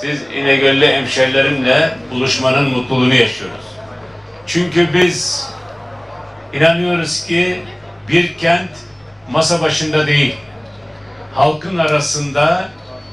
siz İnegöl'lü hemşerilerimle buluşmanın mutluluğunu yaşıyoruz. Çünkü biz inanıyoruz ki bir kent masa başında değil, halkın arasında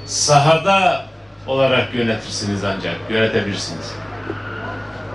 sahada olarak yönetirsiniz ancak, yönetebilirsiniz.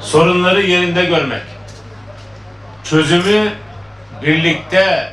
Sorunları yerinde görmek, çözümü birlikte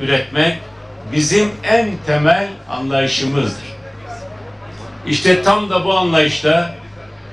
üretmek bizim en temel anlayışımızdır. İşte tam da bu anlayışta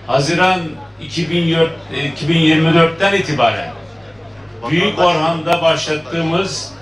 Haziran 2004 2024'ten itibaren Büyük Orhan'da başlattığımız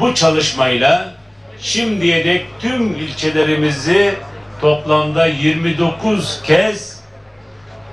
bu çalışmayla şimdiye dek tüm ilçelerimizi toplamda 29 kez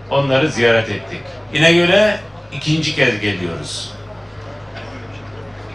onları ziyaret ettik. İnegöl'e ikinci kez geliyoruz.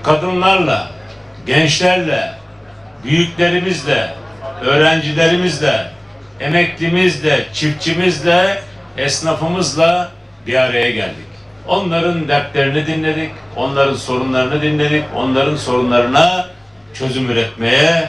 Kadınlarla, gençlerle, büyüklerimizle, öğrencilerimizle, emeklimizle, çiftçimizle, esnafımızla bir araya geldik. Onların dertlerini dinledik, onların sorunlarını dinledik, onların sorunlarına çözüm üretmeye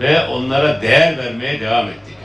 ve onlara değer vermeye devam ettik.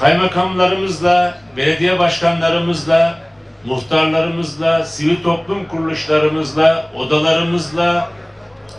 Kaymakamlarımızla, belediye başkanlarımızla, muhtarlarımızla, sivil toplum kuruluşlarımızla, odalarımızla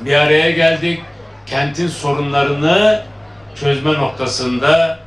bir araya geldik. Kentin sorunlarını çözme noktasında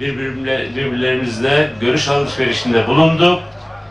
birbirle, birbirlerimizle görüş alışverişinde bulunduk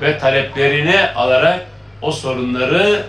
ve taleplerini alarak o sorunları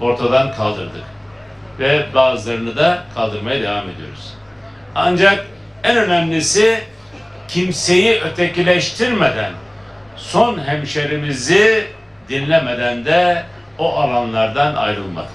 ortadan kaldırdık. Ve bazılarını da kaldırmaya devam ediyoruz. Ancak en önemlisi kimseyi ötekileştirmeden son hemşerimizi dinlemeden de o alanlardan ayrılmadık.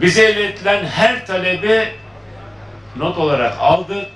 Bize iletilen her talebi not olarak aldık,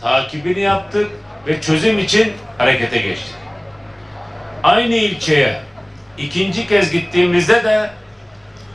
takibini yaptık ve çözüm için harekete geçtik. Aynı ilçeye ikinci kez gittiğimizde de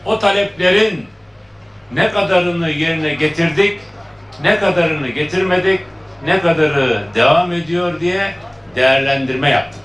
o taleplerin ne kadarını yerine getirdik, ne kadarını getirmedik, ne kadarı devam ediyor diye değerlendirme yaptık.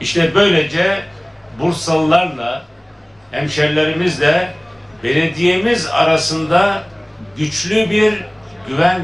İşte böylece Bursalılarla, hemşerilerimizle belediyemiz arasında güçlü bir güven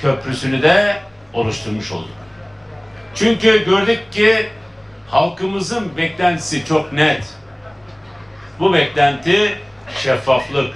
köprüsünü de oluşturmuş olduk. Çünkü gördük ki halkımızın beklentisi çok net. Bu beklenti şeffaflık.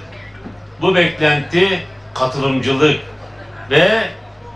Bu beklenti katılımcılık ve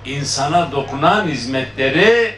insana dokunan hizmetleri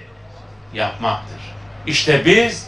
yapmaktır. İşte biz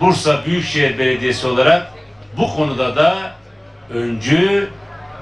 Bursa Büyükşehir Belediyesi olarak bu konuda da öncü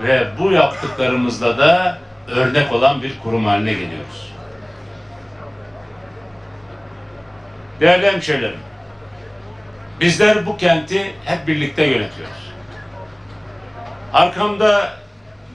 ve bu yaptıklarımızla da örnek olan bir kurum haline geliyoruz. Değerli hemşehrilerim, bizler bu kenti hep birlikte yönetiyoruz. Arkamda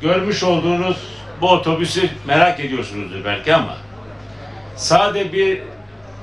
görmüş olduğunuz bu otobüsü merak ediyorsunuzdur belki ama sade bir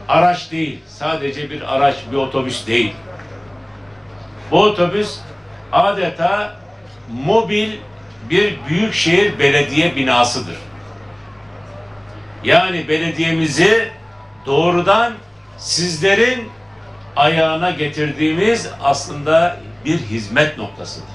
araç değil, sadece bir araç, bir otobüs değil. Bu otobüs adeta mobil bir büyükşehir belediye binasıdır. Yani belediyemizi doğrudan sizlerin ayağına getirdiğimiz aslında bir hizmet noktasıdır.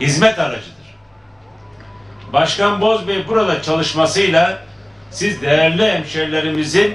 Hizmet aracıdır. Başkan Bozbey burada çalışmasıyla siz değerli hemşerilerimizin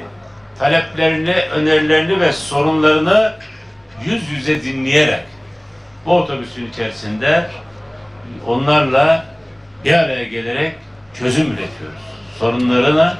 taleplerini, önerilerini ve sorunlarını yüz yüze dinleyerek bu otobüsün içerisinde onlarla bir araya gelerek çözüm üretiyoruz. Sorunlarını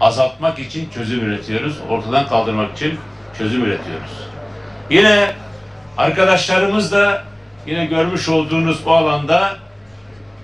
azaltmak için çözüm üretiyoruz. Ortadan kaldırmak için çözüm üretiyoruz. Yine arkadaşlarımız da yine görmüş olduğunuz bu alanda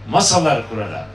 masalar kurarak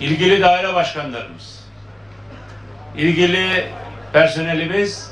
ilgili daire başkanlarımız, ilgili personelimiz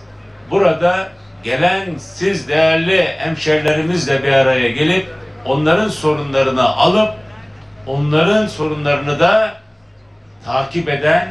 burada gelen siz değerli hemşerilerimizle bir araya gelip onların sorunlarını alıp onların sorunlarını da takip eden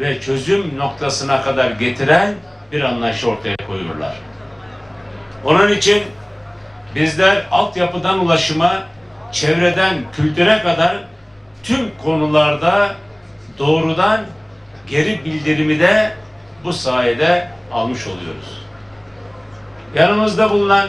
ve çözüm noktasına kadar getiren bir anlayış ortaya koyuyorlar. Onun için bizler altyapıdan ulaşıma, çevreden kültüre kadar tüm konularda doğrudan geri bildirimi de bu sayede almış oluyoruz. Yanımızda bulunan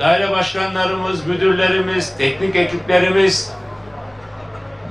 daire başkanlarımız, müdürlerimiz, teknik ekiplerimiz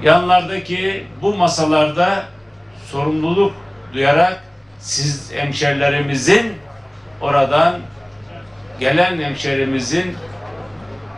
yanlardaki bu masalarda sorumluluk duyarak siz hemşerilerimizin oradan gelen hemşerimizin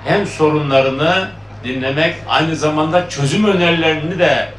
hem sorunlarını dinlemek aynı zamanda çözüm önerilerini de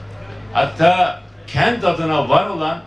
hatta kent adına var olan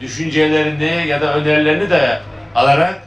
düşüncelerini ya da önerilerini de alarak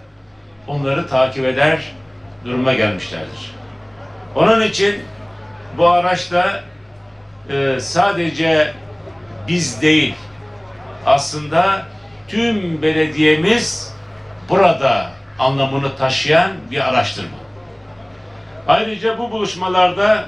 onları takip eder duruma gelmişlerdir. Onun için bu araçta e, sadece biz değil aslında tüm belediyemiz burada anlamını taşıyan bir araştırma. Ayrıca bu buluşmalarda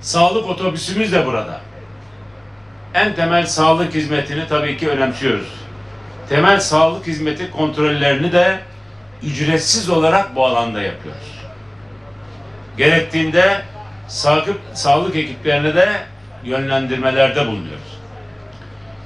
sağlık otobüsümüz de burada. En temel sağlık hizmetini tabii ki önemsiyoruz. Temel sağlık hizmeti kontrollerini de ücretsiz olarak bu alanda yapıyoruz. Gerektiğinde sağlık, sağlık ekiplerine de yönlendirmelerde bulunuyoruz.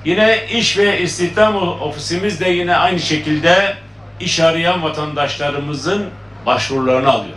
Yine iş ve istihdam ofisimiz de yine aynı şekilde iş arayan vatandaşlarımızın başvurularını alıyor.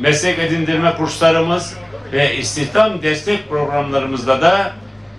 Meslek edindirme kurslarımız ve istihdam destek programlarımızda da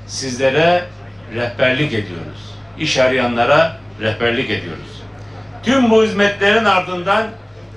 sizlere rehberlik ediyoruz. İş arayanlara rehberlik ediyoruz. Tüm bu hizmetlerin ardından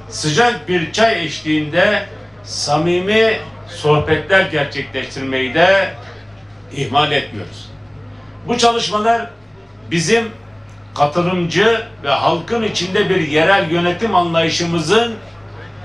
sıcak bir çay eşliğinde samimi sohbetler gerçekleştirmeyi de ihmal etmiyoruz. Bu çalışmalar bizim katılımcı ve halkın içinde bir yerel yönetim anlayışımızın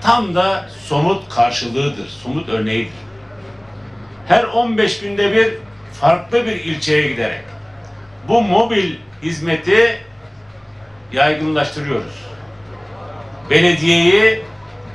tam da somut karşılığıdır, somut örneğidir. Her 15 günde bir farklı bir ilçeye giderek bu mobil hizmeti yaygınlaştırıyoruz. Belediyeyi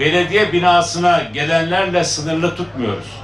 belediye binasına gelenlerle sınırlı tutmuyoruz.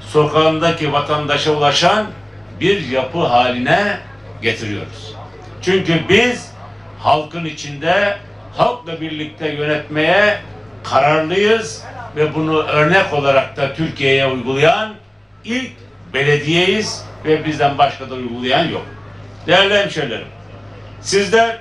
Sokağındaki vatandaşa ulaşan bir yapı haline getiriyoruz. Çünkü biz halkın içinde halkla birlikte yönetmeye kararlıyız ve bunu örnek olarak da Türkiye'ye uygulayan ilk belediyeyiz ve bizden başka da uygulayan yok. Değerli hemşehrilerim, sizler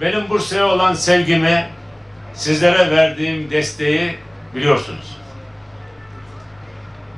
benim Bursa'ya olan sevgimi, sizlere verdiğim desteği biliyorsunuz.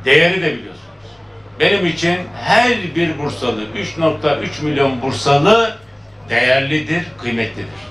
Değeri de biliyorsunuz. Benim için her bir Bursalı, 3.3 milyon Bursalı değerlidir, kıymetlidir.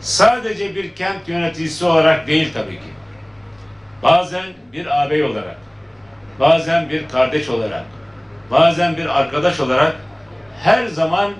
Sadece bir kent yöneticisi olarak değil tabii ki. Bazen bir ağabey olarak, bazen bir kardeş olarak, bazen bir arkadaş olarak her zaman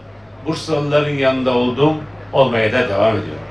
Bursalıların yanında olduğum olmaya da devam ediyorum.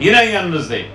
Yine yanınızdayım.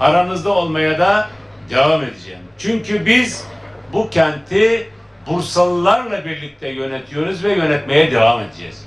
Aranızda olmaya da devam edeceğim. Çünkü biz bu kenti Bursalılarla birlikte yönetiyoruz ve yönetmeye devam edeceğiz.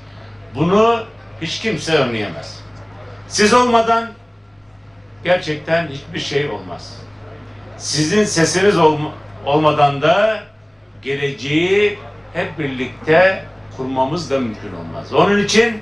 Bunu hiç kimse önleyemez. Siz olmadan gerçekten hiçbir şey olmaz. Sizin sesiniz olma, olmadan da geleceği hep birlikte kurmamız da mümkün olmaz. Onun için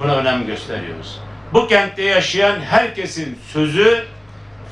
buna önem gösteriyoruz. Bu kentte yaşayan herkesin sözü,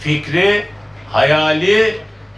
fikri, hayali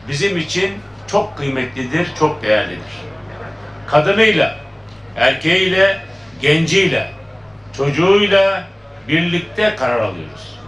bizim için çok kıymetlidir, çok değerlidir. Kadınıyla, erkeğiyle, genciyle, çocuğuyla birlikte karar alıyoruz.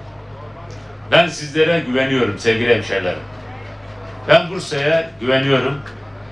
Ben sizlere güveniyorum sevgili hemşehrilerim. Ben Bursa'ya güveniyorum.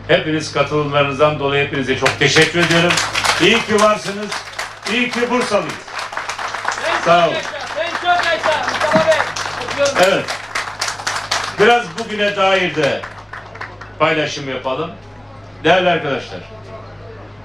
Hepiniz katılımlarınızdan dolayı hepinize çok teşekkür ediyorum. İyi ki varsınız. İyi ki Bursalıyız. Sağ olun. Evet. Biraz bugüne dair de paylaşım yapalım. Değerli arkadaşlar,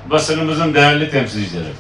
basınımızın değerli temsilcileri.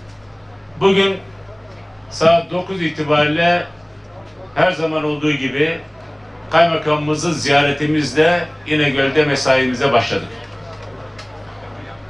Bugün saat 9 itibariyle her zaman olduğu gibi kaymakamımızın ziyaretimizle İnegöl'de mesaimize başladık.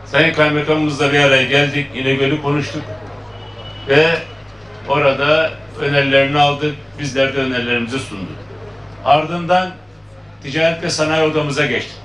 Sayın Kaymakamımızla bir araya geldik, İnegöl'ü konuştuk ve orada önerilerini aldık, bizler de önerilerimizi sunduk. Ardından Ticaret ve Sanayi Odamıza geçtik.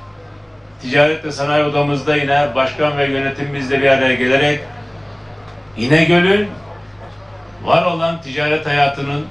Ticaret ve Sanayi Odamızda yine başkan ve yönetimimizle bir araya gelerek İnegöl'ün var olan ticaret hayatının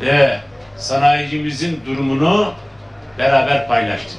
ve sanayicimizin durumunu beraber paylaştık.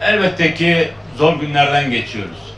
Elbette ki zor günlerden geçiyoruz.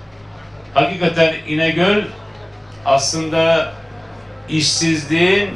Hakikaten İnegöl aslında işsizliğin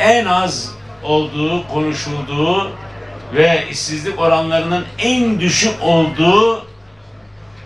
en az olduğu, konuşulduğu ve işsizlik oranlarının en düşük olduğu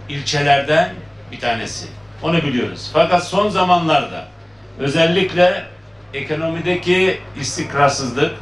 ilçelerden bir tanesi. Onu biliyoruz. Fakat son zamanlarda özellikle ekonomideki istikrarsızlık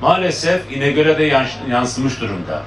maalesef İnegöl'e de yans- yansımış durumda.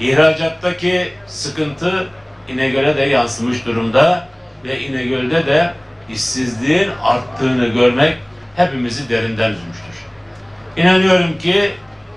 İhracattaki sıkıntı İnegöl'e de yansımış durumda ve İnegöl'de de işsizliğin arttığını görmek hepimizi derinden üzmüştür. İnanıyorum ki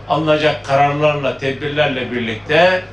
alınacak kararlarla, tedbirlerle birlikte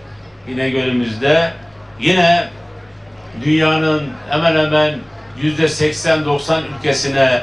İnegöl'ümüzde yine dünyanın hemen hemen yüzde 80-90 ülkesine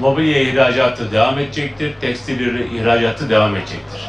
mobilya ihracatı devam edecektir, tekstil ihracatı devam edecektir.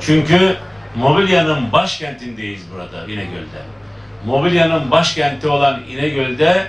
Çünkü mobilyanın başkentindeyiz burada İnegöl'de. Mobilyanın başkenti olan İnegöl'de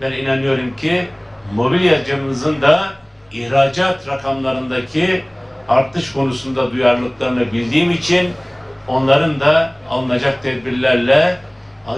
ben inanıyorum ki mobilyacımızın da ihracat rakamlarındaki artış konusunda duyarlılıklarını bildiğim için onların da alınacak tedbirlerle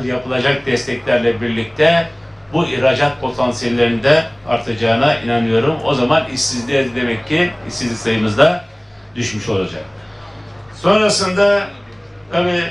yapılacak desteklerle birlikte bu ihracat potansiyellerinin de artacağına inanıyorum. O zaman işsizliğe demek ki işsizlik sayımız da düşmüş olacak. Sonrasında tabi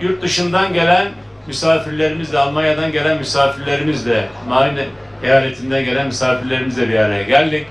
yurt dışından gelen misafirlerimiz de Almanya'dan gelen misafirlerimiz de Mardin eyaletinden gelen misafirlerimizle bir araya geldik.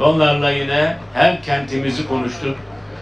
Onlarla yine hem kentimizi konuştuk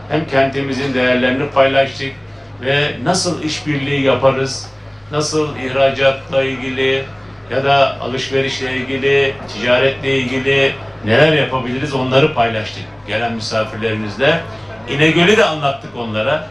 hem kentimizin değerlerini paylaştık ve nasıl işbirliği yaparız, nasıl ihracatla ilgili ya da alışverişle ilgili, ticaretle ilgili neler yapabiliriz onları paylaştık gelen misafirlerimizle. İnegöl'ü de anlattık onlara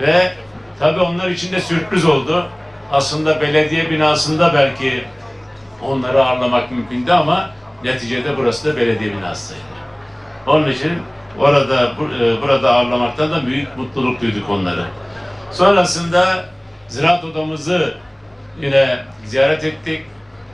ve tabii onlar için de sürpriz oldu. Aslında belediye binasında belki onları ağırlamak mümkündü ama neticede burası da belediye binasıydı. Onun için orada e, burada ağırlamaktan da büyük mutluluk duyduk onları. Sonrasında ziraat odamızı yine ziyaret ettik.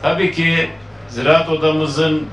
Tabii ki ziraat odamızın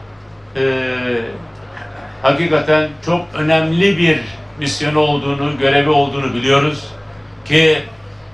e, hakikaten çok önemli bir misyonu olduğunu, görevi olduğunu biliyoruz. Ki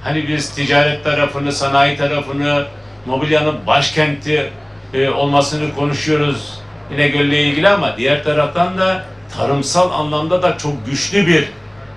hani biz ticaret tarafını, sanayi tarafını, mobilyanın başkenti e, olmasını konuşuyoruz İnegöl'le ilgili ama diğer taraftan da tarımsal anlamda da çok güçlü bir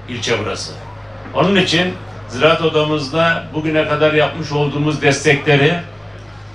ilçe burası. Onun için ziraat odamızda bugüne kadar yapmış olduğumuz destekleri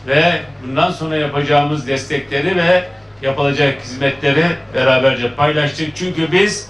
ve bundan sonra yapacağımız destekleri ve yapılacak hizmetleri beraberce paylaştık. Çünkü biz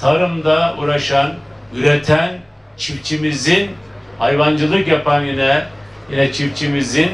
tarımda uğraşan, üreten çiftçimizin, hayvancılık yapan yine yine çiftçimizin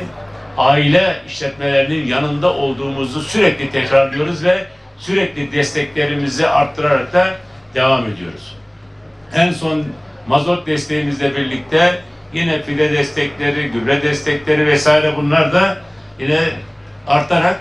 aile işletmelerinin yanında olduğumuzu sürekli tekrarlıyoruz ve sürekli desteklerimizi arttırarak da devam ediyoruz. En son mazot desteğimizle birlikte yine fide destekleri, gübre destekleri vesaire bunlar da yine artarak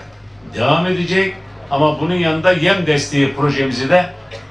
devam edecek. Ama bunun yanında yem desteği projemizi de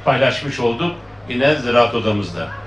paylaşmış olduk yine ziraat odamızda.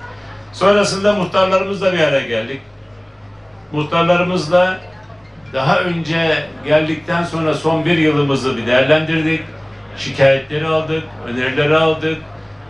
Sonrasında muhtarlarımızla bir araya geldik. Muhtarlarımızla daha önce geldikten sonra son bir yılımızı bir değerlendirdik. Şikayetleri aldık, önerileri aldık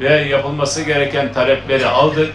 ve yapılması gereken talepleri aldık.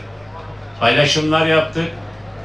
Paylaşımlar yaptık.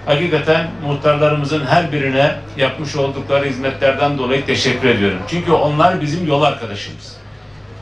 Hakikaten muhtarlarımızın her birine yapmış oldukları hizmetlerden dolayı teşekkür ediyorum. Çünkü onlar bizim yol arkadaşımız.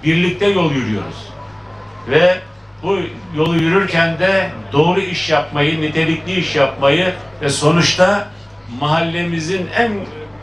Birlikte yol yürüyoruz. Ve bu yolu yürürken de doğru iş yapmayı, nitelikli iş yapmayı ve sonuçta mahallemizin en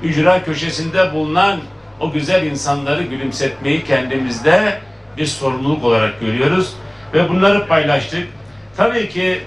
ücra köşesinde bulunan o güzel insanları gülümsetmeyi kendimizde bir sorumluluk olarak görüyoruz ve bunları paylaştık. Tabii ki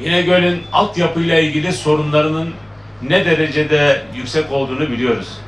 İnegöl'ün altyapıyla ilgili sorunlarının ne derecede yüksek olduğunu biliyoruz.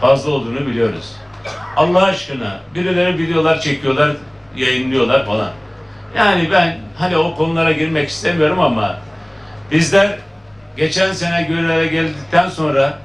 Fazla olduğunu biliyoruz. Allah aşkına birileri videolar çekiyorlar, yayınlıyorlar falan. Yani ben hani o konulara girmek istemiyorum ama bizler geçen sene göreve geldikten sonra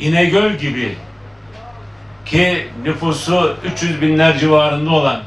İnegöl gibi ki nüfusu 300 binler civarında olan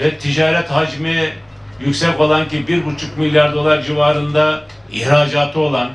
ve ticaret hacmi yüksek olan ki bir buçuk milyar dolar civarında ihracatı olan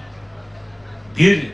bir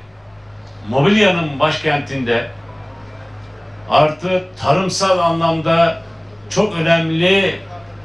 mobilyanın başkentinde artı tarımsal anlamda çok önemli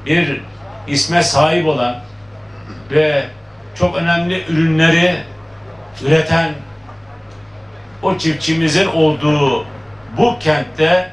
bir isme sahip olan ve çok önemli ürünleri üreten o çiftçimizin olduğu bu kentte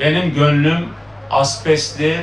benim gönlüm asbestli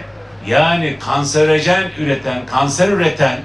yani kanserojen üreten, kanser üreten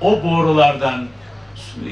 o borulardan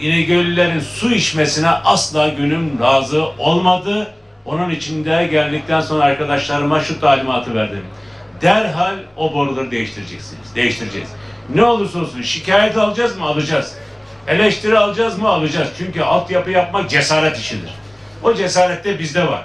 İnegöllülerin su içmesine asla gönlüm razı olmadı Onun içinde geldikten sonra arkadaşlarıma şu talimatı verdim. Derhal o boruları değiştireceksiniz. Değiştireceğiz. Ne olursa olsun şikayet alacağız mı? Alacağız. Eleştiri alacağız mı? Alacağız. Çünkü altyapı yapmak cesaret işidir. O cesaret de bizde var.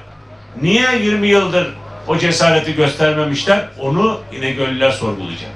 Niye 20 yıldır o cesareti göstermemişler? Onu İnegöllüler sorgulayacak.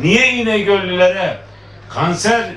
Niye İnegöllülere kanser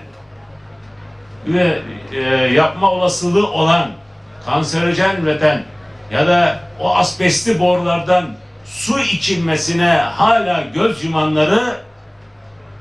ve e, yapma olasılığı olan kanserojen üreten ya da o asbestli borulardan su içilmesine hala göz yumanları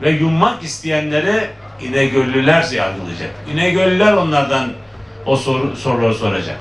ve yummak isteyenleri İnegöllüler yargılayacak. İnegöllüler onlardan o soru, soruları soracak.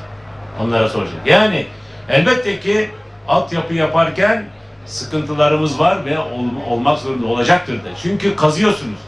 Onlara soracak. Yani elbette ki altyapı yaparken sıkıntılarımız var ve ol- olmak zorunda olacaktır da. Çünkü kazıyorsunuz.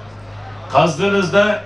Kazdığınızda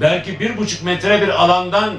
belki bir buçuk metre bir alandan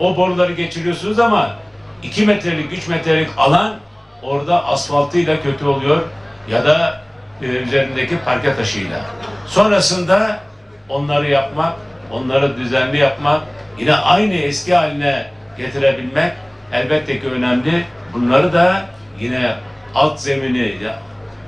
o boruları geçiriyorsunuz ama 2 metrelik, 3 metrelik alan orada asfaltıyla kötü oluyor ya da e, üzerindeki parke taşıyla. Sonrasında onları yapmak, onları düzenli yapmak, yine aynı eski haline getirebilmek elbette ki önemli. Bunları da yine alt zemini, ya-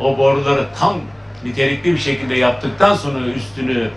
o boruları tam nitelikli bir şekilde yaptıktan sonra üstünü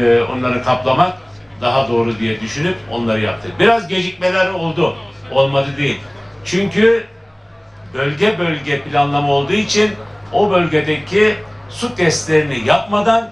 e, onları kaplamak daha doğru diye düşünüp onları yaptık. Biraz gecikmeler oldu. Olmadı değil. Çünkü bölge bölge planlama olduğu için o bölgedeki su testlerini yapmadan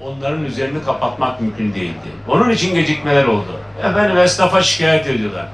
onların üzerini kapatmak mümkün değildi. Onun için gecikmeler oldu. Efendim esnafa şikayet ediyorlar.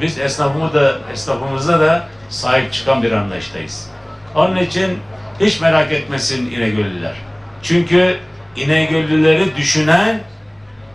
Biz esnafımı da, esnafımıza da sahip çıkan bir anlayıştayız. Onun için hiç merak etmesin İnegöllüler. Çünkü İnegöllüleri düşünen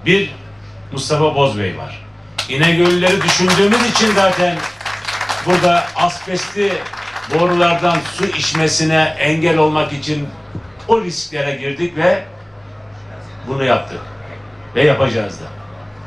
bir Mustafa Bozbey var. İnegöllüleri düşündüğümüz için zaten burada asbestli borulardan su içmesine engel olmak için o risklere girdik ve bunu yaptık. Ve yapacağız da.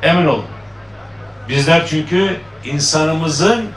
Emin olun. Bizler çünkü insanımızın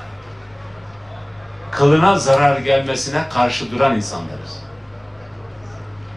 kılına zarar gelmesine karşı duran insanlarız.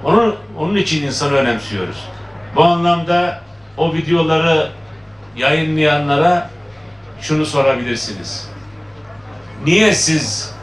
Onun, onun için insanı önemsiyoruz. Bu anlamda o videoları yayınlayanlara şunu sorabilirsiniz. Niye siz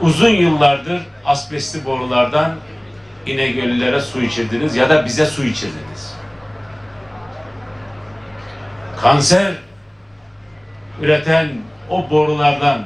uzun yıllardır asbestli borulardan İnegöllülere su içirdiniz ya da bize su içirdiniz? Kanser üreten o borulardan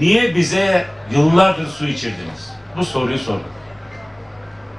niye bize yıllardır su içirdiniz? Bu soruyu sordum.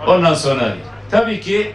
Ondan sonra tabii ki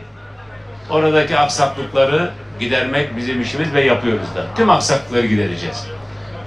oradaki aksaklıkları gidermek bizim işimiz ve yapıyoruz da. Tüm aksaklıkları gidereceğiz.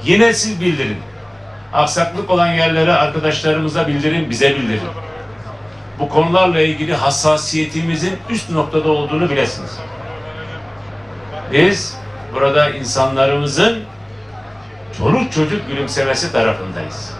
Yine siz bildirin. Aksaklık olan yerlere arkadaşlarımıza bildirin, bize bildirin. Bu konularla ilgili hassasiyetimizin üst noktada olduğunu bilesiniz. Biz burada insanlarımızın çoluk çocuk gülümsemesi tarafındayız.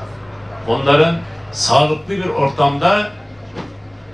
Onların sağlıklı bir ortamda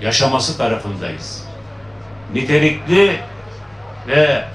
yaşaması tarafındayız. Nitelikli ve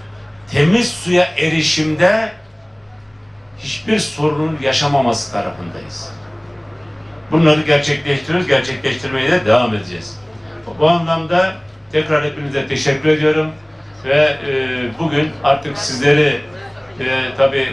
temiz suya erişimde hiçbir sorunun yaşamaması tarafındayız. Bunları gerçekleştiriyoruz, gerçekleştirmeye de devam edeceğiz. Bu anlamda tekrar hepinize teşekkür ediyorum ve e, bugün artık sizleri e, tabii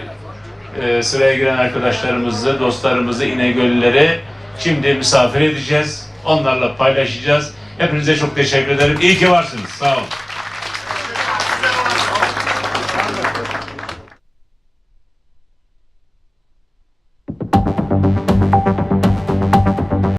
e, sıraya giren arkadaşlarımızı, dostlarımızı, İnegöllüleri şimdi misafir edeceğiz. Onlarla paylaşacağız. Hepinize çok teşekkür ederim. İyi ki varsınız. Sağ olun.